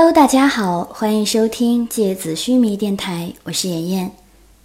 Hello，大家好，欢迎收听芥子须弥电台，我是妍妍。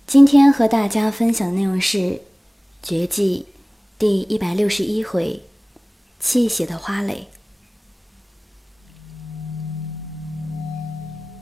今天和大家分享的内容是《绝技》第一百六十一回“泣血的花蕾”。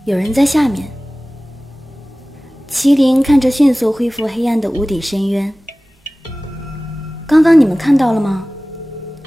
有人在下面。麒麟看着迅速恢复黑暗的无底深渊。刚刚你们看到了吗？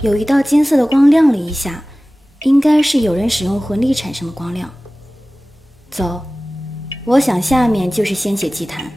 有一道金色的光亮了一下。应该是有人使用魂力产生的光亮。走，我想下面就是鲜血祭坛。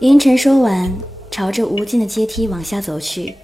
银尘说完，朝着无尽的阶梯往下走去。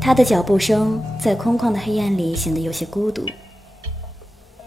他的脚步声在空旷的黑暗里显得有些孤独。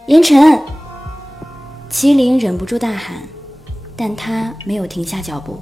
银尘，麒麟忍不住大喊，但他没有停下脚步。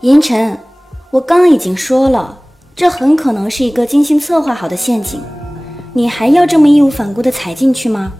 银尘，我刚已经说了。这很可能是一个精心策划好的陷阱，你还要这么义无反顾的踩进去吗？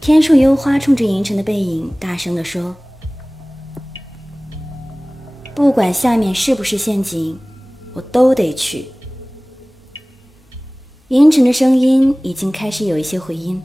天树幽花冲着银尘的背影大声地说：“不管下面是不是陷阱，我都得去。”银尘的声音已经开始有一些回音，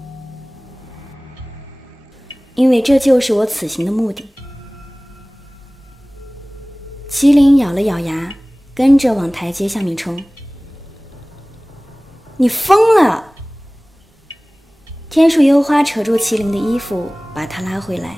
因为这就是我此行的目的。麒麟咬了咬牙，跟着往台阶下面冲。你疯了！天树幽花扯住麒麟的衣服，把他拉回来。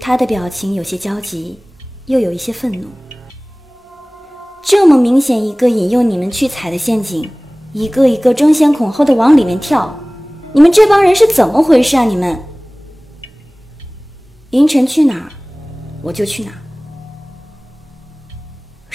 他的表情有些焦急，又有一些愤怒。这么明显一个引诱你们去踩的陷阱，一个一个争先恐后的往里面跳，你们这帮人是怎么回事啊？你们！银尘去哪儿，我就去哪儿。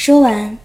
说完，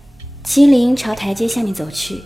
麒麟朝台阶下面走去。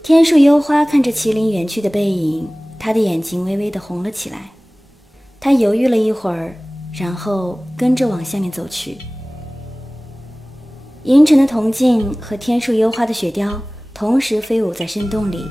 天树幽花看着麒麟远去的背影，他的眼睛微微的红了起来。他犹豫了一会儿，然后跟着往下面走去。银尘的铜镜和天树幽花的雪雕同时飞舞在深洞里，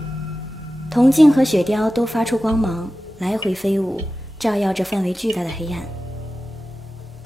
铜镜和雪雕都发出光芒，来回飞舞，照耀着范围巨大的黑暗。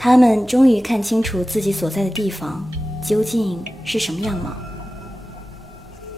他们终于看清楚自己所在的地方究竟是什么样貌。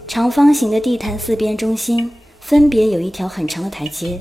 长方形的地毯四边中心分别有一条很长的台阶，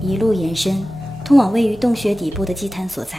一路延伸，通往位于洞穴底部的祭坛所在。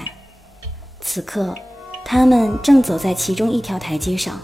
此刻，他们正走在其中一条台阶上。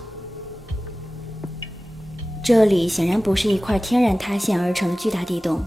这里显然不是一块天然塌陷而成的巨大地洞，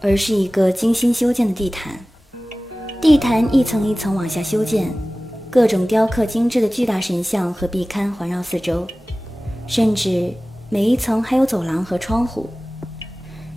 而是一个精心修建的地毯。地毯一层一层往下修建，各种雕刻精致的巨大神像和壁龛环绕四周，甚至每一层还有走廊和窗户。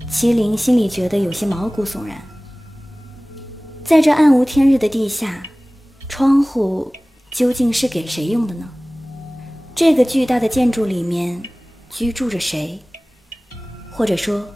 麒麟心里觉得有些毛骨悚然。在这暗无天日的地下，窗户究竟是给谁用的呢？这个巨大的建筑里面居住着谁？或者说，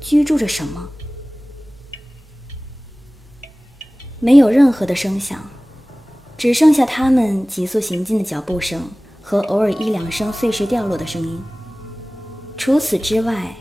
居住着什么？没有任何的声响，只剩下他们急速行进的脚步声和偶尔一两声碎石掉落的声音。除此之外，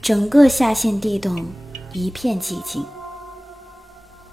整个下陷地洞一片寂静。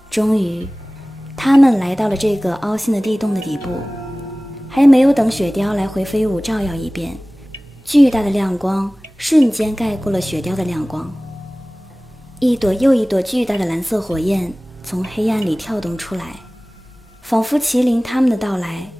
终于，他们来到了这个凹陷的地洞的底部。还没有等雪雕来回飞舞照耀一遍，巨大的亮光瞬间盖过了雪雕的亮光。一朵又一朵巨大的蓝色火焰。从黑暗里跳动出来，仿佛麒麟他们的到来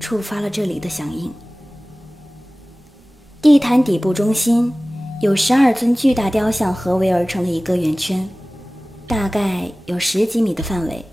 触发了这里的响应。地毯底部中心有十二尊巨大雕像合围而成的一个圆圈，大概有十几米的范围。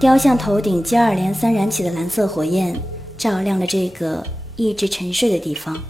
雕像头顶接二连三燃起的蓝色火焰，照亮了这个一直沉睡的地方。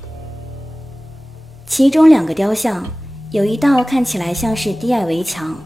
其中两个雕像有一道看起来像是低矮围墙。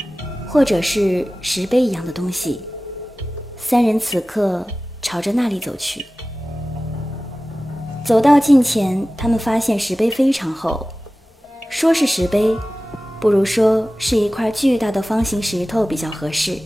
或者是石碑一样的东西。三人此刻朝着那里走去。走到近前，他们发现石碑非常厚，说是石碑，不如说是一块巨大的方形石头比较合适。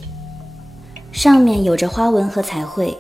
上面有着花纹和彩绘，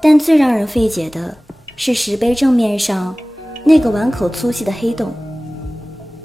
但最让人费解的是石碑正面上那个碗口粗细的黑洞，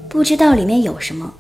不知道里面有什么。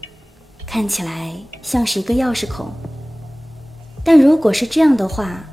看起来像是一个钥匙孔，但如果是这样的话，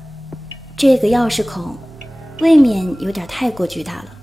这个钥匙孔未免有点太过巨大了。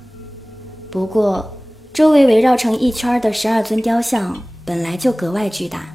不过，周围围绕成一圈的十二尊雕像本来就格外巨大，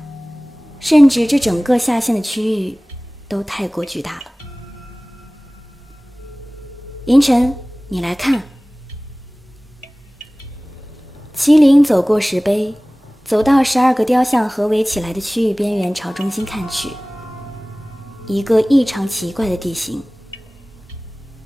甚至这整个下线的区域都太过巨大了。银尘，你来看。麒麟走过石碑，走到十二个雕像合围起来的区域边缘，朝中心看去。一个异常奇怪的地形。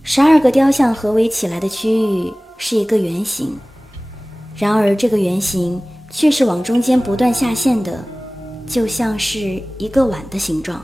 十二个雕像合围起来的区域是一个圆形。然而，这个圆形却是往中间不断下陷的，就像是一个碗的形状。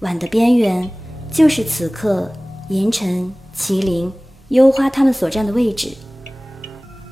碗的边缘就是此刻银尘、麒麟、幽花他们所站的位置，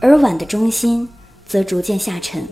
而碗的中心则逐渐下沉。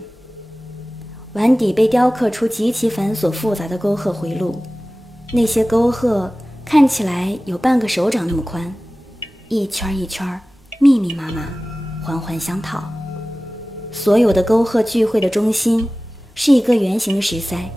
碗底被雕刻出极其繁琐复杂的沟壑回路，那些沟壑看起来有半个手掌那么宽，一圈一圈，密密麻麻。环环相套，所有的沟壑聚会的中心是一个圆形的石塞。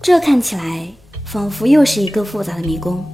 这看起来仿佛又是一个复杂的迷宫。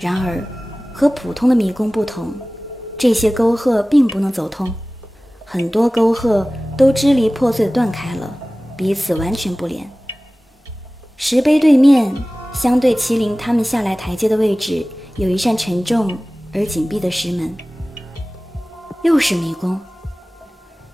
然而，和普通的迷宫不同，这些沟壑并不能走通，很多沟壑都支离破碎断开了，彼此完全不连。石碑对面，相对麒麟他们下来台阶的位置，有一扇沉重而紧闭的石门。又是迷宫。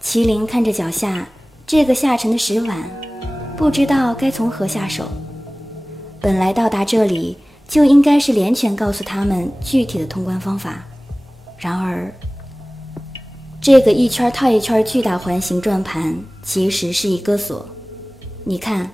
麒麟看着脚下这个下沉的石碗，不知道该从何下手。本来到达这里就应该是连泉告诉他们具体的通关方法，然而，这个一圈套一圈巨大环形转盘其实是一个锁。你看，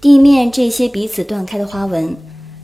地面这些彼此断开的花纹，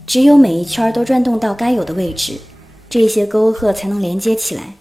只有每一圈都转动到该有的位置，这些沟壑才能连接起来。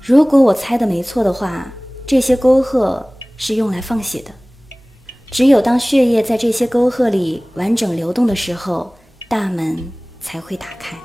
如果我猜的没错的话，这些沟壑是用来放血的。只有当血液在这些沟壑里完整流动的时候，大门才会打开。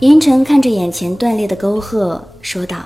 银尘看着眼前断裂的沟壑，说道：“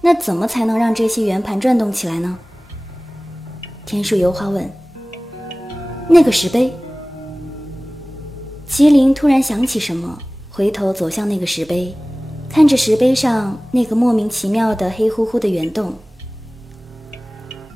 那怎么才能让这些圆盘转动起来呢？”天树油花问。那个石碑。麒麟突然想起什么，回头走向那个石碑。看着石碑上那个莫名其妙的黑乎乎的圆洞，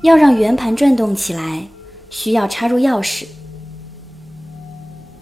要让圆盘转动起来，需要插入钥匙。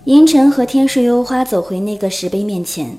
银尘和天树幽花走回那个石碑面前，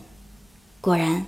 果然，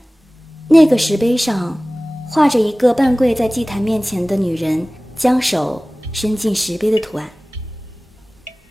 那个石碑上画着一个半跪在祭坛面前的女人，将手伸进石碑的图案。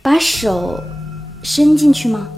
把手伸进去吗？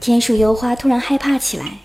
天树幽花突然害怕起来。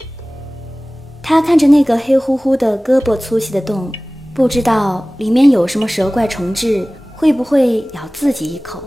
他看着那个黑乎乎的、胳膊粗细的洞，不知道里面有什么蛇怪虫豸，会不会咬自己一口？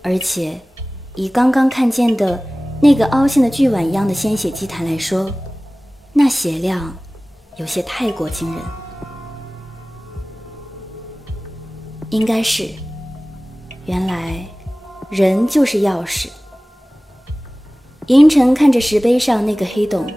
而且，以刚刚看见的那个凹陷的巨碗一样的鲜血祭坛来说，那血量有些太过惊人。应该是，原来人就是钥匙。银尘看着石碑上那个黑洞。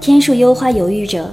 天树幽花犹豫着，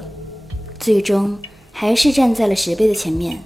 最终还是站在了石碑的前面。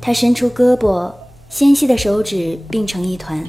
他伸出胳膊，纤细的手指并成一团，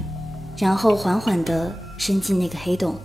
然后缓缓地伸进那个黑洞。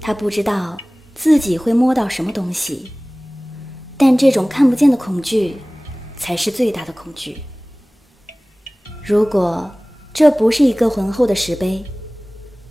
他不知道自己会摸到什么东西，但这种看不见的恐惧，才是最大的恐惧。如果这不是一个浑厚的石碑，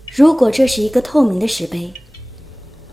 如果这是一个透明的石碑。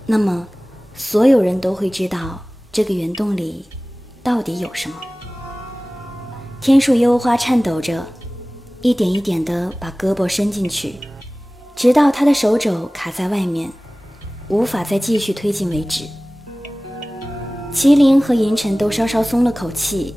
那么，所有人都会知道这个圆洞里到底有什么。天树幽花颤抖着，一点一点地把胳膊伸进去，直到他的手肘卡在外面，无法再继续推进为止。麒麟和银尘都稍稍松了口气，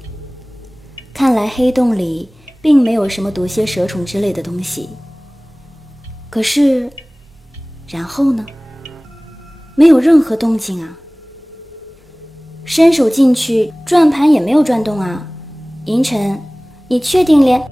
看来黑洞里并没有什么毒蝎、蛇虫之类的东西。可是，然后呢？没有任何动静啊！伸手进去，转盘也没有转动啊！银尘，你确定连……啊！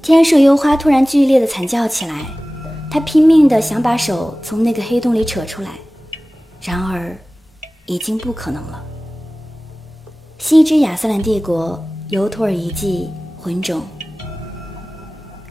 天树幽花突然剧烈的惨叫起来，他拼命的想把手从那个黑洞里扯出来，然而已经不可能了。西之亚瑟兰帝国，尤托尔遗迹，魂种。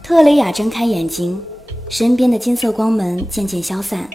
特雷雅睁开眼睛。身边的金色光门渐渐消散。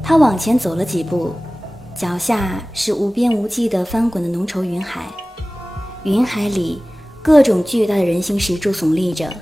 他往前走了几步，脚下是无边无际的翻滚的浓稠云海，云海里各种巨大的人形石柱耸立着，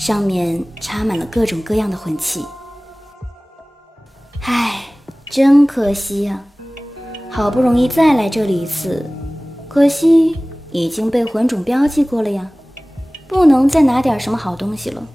上面插满了各种各样的魂器。唉，真可惜呀！好不容易再来这里一次，可惜已经被魂种标记过了呀，不能再拿点什么好东西了。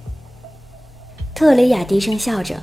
特雷雅低声笑着，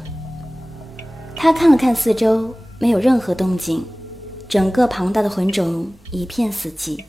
他看了看四周，没有任何动静，整个庞大的魂种一片死寂。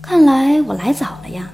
看来我来早了呀。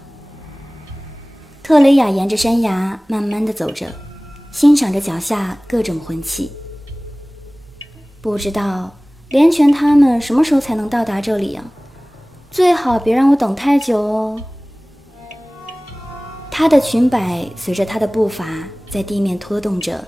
特雷雅沿着山崖慢慢的走着，欣赏着脚下各种魂器。不知道连泉他们什么时候才能到达这里呀？最好别让我等太久哦。他的裙摆随着他的步伐在地面拖动着，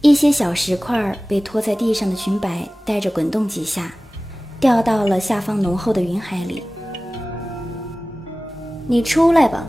一些小石块被拖在地上的裙摆带着滚动几下，掉到了下方浓厚的云海里。你出来吧。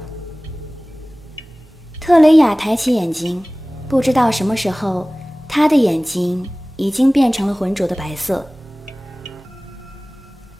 特雷雅抬起眼睛，不知道什么时候，他的眼睛。已经变成了浑浊的白色，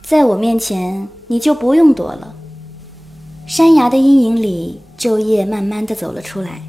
在我面前你就不用躲了。山崖的阴影里，昼夜慢慢的走了出来。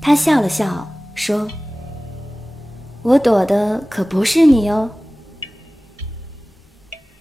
他笑了笑，说：“我躲的可不是你哦。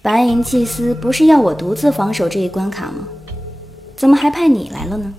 白银祭司不是要我独自防守这一关卡吗？怎么还派你来了呢？”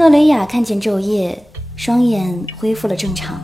特雷雅看见昼夜，双眼恢复了正常。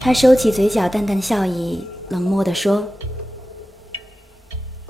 他收起嘴角淡淡笑意，冷漠地说：“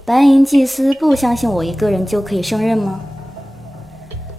白银祭司不相信我一个人就可以胜任吗？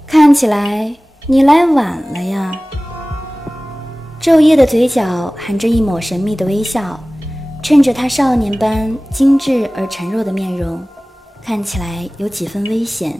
看起来你来晚了呀。”昼夜的嘴角含着一抹神秘的微笑，衬着他少年般精致而沉弱的面容，看起来有几分危险，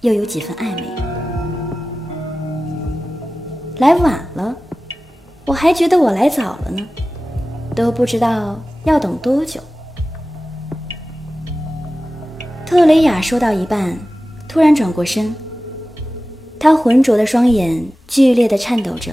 又有几分暧昧。来晚了。我还觉得我来早了呢，都不知道要等多久。特雷雅说到一半，突然转过身，她浑浊的双眼剧烈的颤抖着，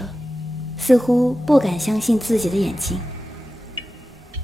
似乎不敢相信自己的眼睛。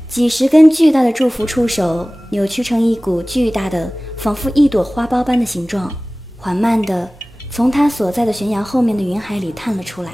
几十根巨大的祝福触手扭曲成一股巨大的，仿佛一朵花苞般的形状，缓慢地从他所在的悬崖后面的云海里探了出来。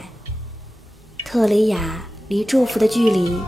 特雷雅离祝福的距离，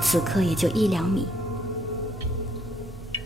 此刻也就一两米。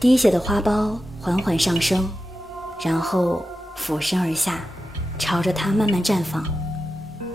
滴血的花苞缓缓上升，然后俯身而下，朝着他慢慢绽放，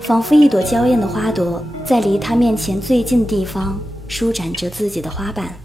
仿佛一朵娇艳的花朵在离他面前最近的地方舒展着自己的花瓣。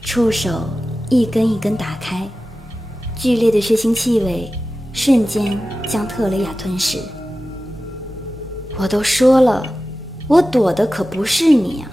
触手一根一根打开，剧烈的血腥气味瞬间将特雷雅吞噬。我都说了。我躲的可不是你呀！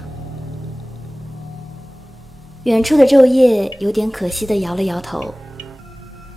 远处的昼夜有点可惜的摇了摇头。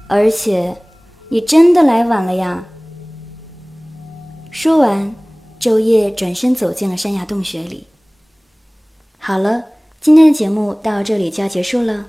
而且，你真的来晚了呀！说完，昼夜转身走进了山崖洞穴里。好了，今天的节目到这里就要结束了，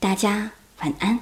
大家晚安。